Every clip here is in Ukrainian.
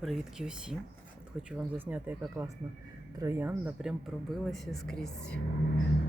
Привітки усім. Хочу вам засняти, яка класна троянда. Прям пробилася скрізь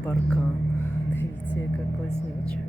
паркан. Дивіться, яка класнюча.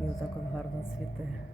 І отак от гарно цвіте.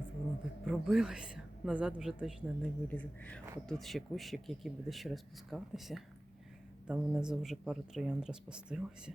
От воно так пробилося. Назад вже точно не вилізе. От тут ще кущик, який буде ще розпускатися. Там внизу вже пару троянд розпустилося.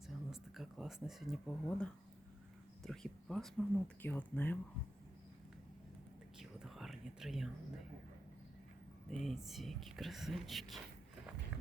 Це у нас така класна сьогодні погода. Трохи пасмурно, таке от небо. Такі от гарні троянди. Дивіться, які красунчики.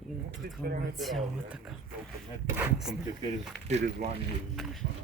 І от тут вона ця от така.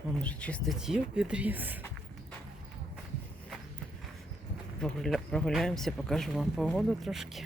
Вон вже чистотів підріс. Прогуля... Прогуляємося, покажу вам погоду трошки.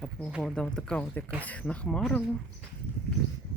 А погода отака от якась нахмарила.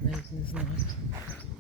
Навіть не знаю.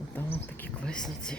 От там от такі класні ці.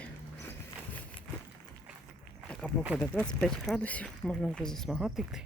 Така погода 25 градусів, можна вже засмагати йти.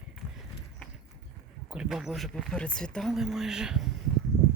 Кульбаби вже поперецвітали майже.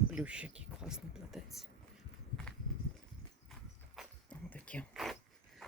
Плющ який класний плететься. Таке.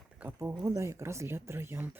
Така погода якраз для троянд.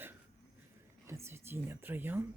Для цвітіння троянд.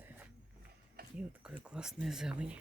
І от такої класної зелені.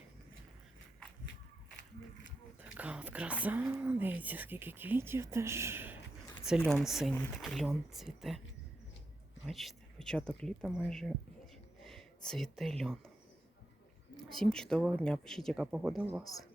Така от краса. Дивіться, скільки квітів теж. Це льон синій, такий льон цвіте. Бачите, початок літа майже цвіте льон. Всім чудового дня. Пишіть, яка погода у вас.